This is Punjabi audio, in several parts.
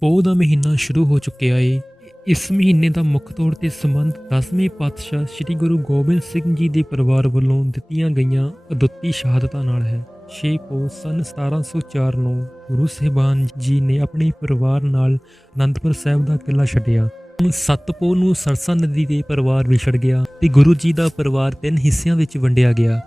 ਪੋਹ ਦਾ ਮਹੀਨਾ ਸ਼ੁਰੂ ਹੋ ਚੁੱਕਿਆ ਏ। ਇਸ ਮਹੀਨੇ ਦਾ ਮੁੱਖ ਤੌਰ ਤੇ ਸੰਬੰਧ 10ਵੇਂ ਪਾਤਸ਼ਾਹ ਸ੍ਰੀ ਗੁਰੂ ਗੋਬਿੰਦ ਸਿੰਘ ਜੀ ਦੇ ਪਰਿਵਾਰ ਵੱਲੋਂ ਦਿੱਤੀਆਂ ਗਈਆਂ ਅਦੁੱਤੀ ਸ਼ਹਾਦਤਾਂ ਨਾਲ ਹੈ। 6 ਪੋਹ ਸਨ 1704 ਨੂੰ ਗੁਰੂ ਸਾਹਿਬਾਨ ਜੀ ਨੇ ਆਪਣੇ ਪਰਿਵਾਰ ਨਾਲ ਅਨੰਦਪੁਰ ਸਾਹਿਬ ਦਾ ਕਿਲਾ ਛੱਡਿਆ। ਸੱਤ ਪੋਹ ਨੂੰ ਸਰਸਾ ਨਦੀ ਦੇ ਪਰਿਵਾਰ ਵਿਛੜ ਗਿਆ ਤੇ ਗੁਰੂ ਜੀ ਦਾ ਪਰਿਵਾਰ ਤਿੰਨ ਹਿੱਸਿਆਂ ਵਿੱਚ ਵੰਡਿਆ ਗਿਆ।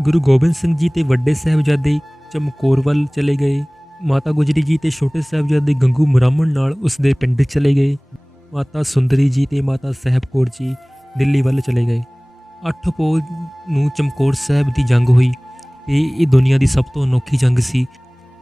ਗੁਰੂ ਗੋਬਿੰਦ ਸਿੰਘ ਜੀ ਤੇ ਵੱਡੇ ਸਾਹਿਬਜ਼ਾਦੇ ਚਮਕੌਰ ਵੱਲ ਚਲੇ ਗਏ। ਮਾਤਾ ਗੁਜਰੀ ਜੀ ਤੇ ਛੋਟੇ ਸਾਹਿਬਜ਼ਾਦੇ ਗੰਗੂ ਬ੍ਰਾਹਮਣ ਨਾਲ ਉਸ ਦੇ ਪਿੰਡ ਚਲੇ ਗਏ। ਮਾਤਾ ਸੁੰਦਰੀ ਜੀ ਤੇ ਮਾਤਾ ਸਾਹਿਬ ਕੌਰ ਜੀ ਦਿੱਲੀ ਵੱਲ ਚਲੇ ਗਏ। ਅੱਠ ਪੋਹ ਨੂੰ ਚਮਕੌਰ ਸਾਹਿਬ ਦੀ ਜੰਗ ਹੋਈ ਤੇ ਇਹ ਦੁਨੀਆ ਦੀ ਸਭ ਤੋਂ ਅਨੋਖੀ ਜੰਗ ਸੀ।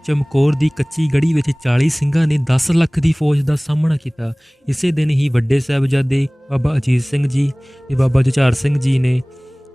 ਚਮਕੌਰ ਦੀ ਕੱਚੀ ਗੜੀ ਵਿੱਚ 40 ਸਿੰਘਾਂ ਨੇ 10 ਲੱਖ ਦੀ ਫੌਜ ਦਾ ਸਾਹਮਣਾ ਕੀਤਾ। ਇਸੇ ਦਿਨ ਹੀ ਵੱਡੇ ਸਾਹਿਬਜ਼ਾਦੇ ਬਾਬਾ ਅਜੀਤ ਸਿੰਘ ਜੀ ਤੇ ਬਾਬਾ ਜੁਝਾਰ ਸਿੰਘ ਜੀ ਨੇ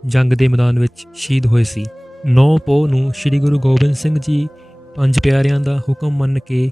ਜੰਗ ਦੇ ਮੈਦਾਨ ਵਿੱਚ ਸ਼ਹੀਦ ਹੋਏ ਸੀ। 9 ਪੋਹ ਨੂੰ ਸ੍ਰੀ ਗੁਰੂ ਗੋਬਿੰਦ ਸਿੰਘ ਜੀ ਪੰਜ ਪਿਆਰਿਆਂ ਦਾ ਹੁਕਮ ਮੰਨ ਕੇ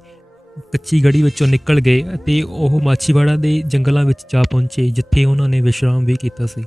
ਕੱਚੀ ਗੜੀ ਵਿੱਚੋਂ ਨਿਕਲ ਗਏ ਅਤੇ ਉਹ ਮਾਛੀਵਾੜਾ ਦੇ ਜੰਗਲਾਂ ਵਿੱਚ ਜਾ ਪਹੁੰਚੇ, ਜਿੱਥੇ ਉਹਨਾਂ ਨੇ ਵਿਸ਼ਰਾਮ ਵੀ ਕੀਤਾ ਸੀ।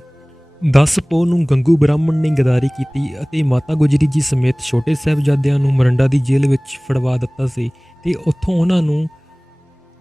10 ਪੋਹ ਨੂੰ ਗੰਗੂ ਬ੍ਰਾਹਮਣ ਨੇ ਗਦਾਰੀ ਕੀਤੀ ਅਤੇ ਮਾਤਾ ਗੁਜਰੀ ਜੀ ਸਮੇਤ ਛੋਟੇ ਸਾਹਿਬਜ਼ਾਦਿਆਂ ਨੂੰ ਮਰੰਡਾ ਦੀ ਜੇਲ੍ਹ ਵਿੱਚ ਫੜਵਾ ਦਿੱਤਾ ਸੀ ਤੇ ਉੱਥੋਂ ਉਹਨਾਂ ਨੂੰ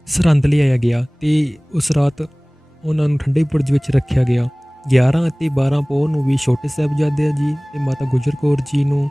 ਸਰਹੰਦ ਲਿਆਇਆ ਗਿਆ ਤੇ ਉਸ ਰਾਤ ਉਹਨਾਂ ਨੂੰ ਠੰਡੇ ਬੁਰਜ ਵਿੱਚ ਰੱਖਿਆ ਗਿਆ। 11 ਅਤੇ 12 ਪੋਹ ਨੂੰ ਵੀ ਛੋਟੇ ਸਾਹਿਬਜ਼ਾਦਿਆਂ ਜੀ ਤੇ ਮਾਤਾ ਗੁਜਰ ਕੌਰ ਜੀ ਨੂੰ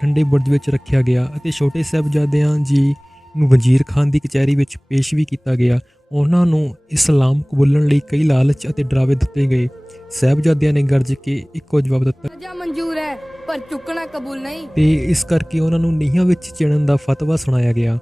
ਠੰਡੇ ਬੁਰਜ ਵਿੱਚ ਰੱਖਿਆ ਗਿਆ ਅਤੇ ਛੋਟੇ ਸਾਹਿਬਜ਼ਾਦਿਆਂ ਜੀ ਨੂੰ ਵਜ਼ੀਰ ਖਾਨ ਦੀ ਕਚਹਿਰੀ ਵਿੱਚ ਪੇਸ਼ ਵੀ ਕੀਤਾ ਗਿਆ। ਉਹਨਾਂ ਨੂੰ ਇਸਲਾਮ ਕਬੂਲਣ ਲਈ ਕਈ ਲਾਲਚ ਅਤੇ ਡਰਾਵੇ ਦਿੱਤੇ ਗਏ। ਸਾਹਿਬਜ਼ਾਦਿਆਂ ਨੇ ਗਰਜ ਕੇ ਇੱਕੋ ਜਵਾਬ ਦਿੱਤਾ। ਸਜ਼ਾ ਮਨਜ਼ੂਰ ਹੈ ਪਰ ਚੁੱਕਣਾ ਕਬੂਲ ਨਹੀਂ। ਤੇ ਇਸ ਕਰਕੇ ਉਹਨਾਂ ਨੂੰ ਨੀਹਾਂ ਵਿੱਚ ਚਿਣਨ ਦਾ ਫਤਵਾ ਸੁਣਾਇਆ ਗਿਆ।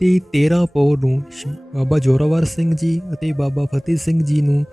ਤੇ 13 ਪੋਹ ਨੂੰ ਬਾਬਾ ਜੋਰਾਵਰ ਸਿੰਘ ਜੀ ਅਤੇ ਬਾਬਾ ਫਤਿਹ ਸਿੰਘ ਜੀ ਨੂੰ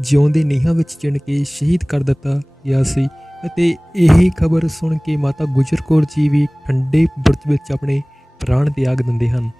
ਜਿਉਂਦੇ ਨੀਹਾਂ ਵਿੱਚ ਚਿਣ ਕੇ ਸ਼ਹੀਦ ਕਰ ਦਿੱਤਾ ਗਿਆ ਸੀ। ਅਤੇ ਇਹ ਖਬਰ ਸੁਣ ਕੇ ਮਾਤਾ ਗੁਜਰ ਕੌਰ ਜੀ ਵੀ ਠੰਡੇ ਬੁਰਜ ਵਿੱਚ ਆਪਣੇ ਪ੍ਰਾਣ ਤਿਆਗ ਦਿੰਦੇ ਹਨ।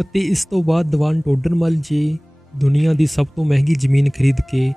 ਅਤੇ ਇਸ ਤੋਂ ਬਾਅਦ ਦੀਵਾਨ ਟੋਡਰਮਲ ਜੀ ਦੁਨੀਆ ਦੀ ਸਭ ਤੋਂ ਮਹਿੰਗੀ ਜ਼ਮੀਨ ਖਰੀਦ ਕੇ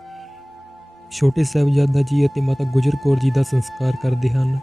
ਛੋਟੇ ਸਾਹਿਬਜ਼ਾਦਾ ਜੀ ਅਤੇ ਮਾਤਾ ਗੁਜਰ ਕੌਰ ਜੀ ਦਾ ਸੰਸਕਾਰ ਕਰਦੇ ਹਨ।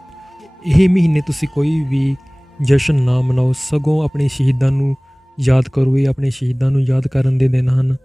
ਇਹ ਮਹੀਨੇ ਤੁਸੀਂ ਕੋਈ ਵੀ ਜਸ਼ਨ ਨਾ ਮਨਾਓ, ਸਗੋਂ ਆਪਣੇ ਸ਼ਹੀਦਾਂ ਨੂੰ ਯਾਦ ਕਰੋ, ਇਹ ਆਪਣੇ ਸ਼ਹੀਦਾਂ ਨੂੰ ਯਾਦ ਕਰਨ ਦੇ ਦਿਨ ਹਨ।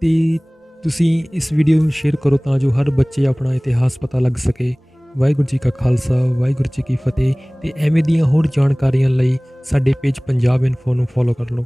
ਤੇ ਤੁਸੀਂ ਇਸ ਵੀਡੀਓ ਨੂੰ ਸ਼ੇਅਰ ਕਰੋ ਤਾਂ ਜੋ ਹਰ ਬੱਚੇ ਆਪਣਾ ਇਤਿਹਾਸ ਪਤਾ ਲੱਗ ਸਕੇ। ਵਾਹਿਗੁਰੂ ਜੀ ਕਾ ਖਾਲਸਾ, ਵਾਹਿਗੁਰੂ ਜੀ ਕੀ ਫਤਿਹ ਤੇ ਐਵੇਂ ਦੀਆਂ ਹੋਰ ਜਾਣਕਾਰੀਆਂ ਲਈ ਸਾਡੇ ਪੇਜ ਪੰਜਾਬ ਇਨਫੋ ਨੂੰ ਫੋਲੋ ਕਰ ਲਓ।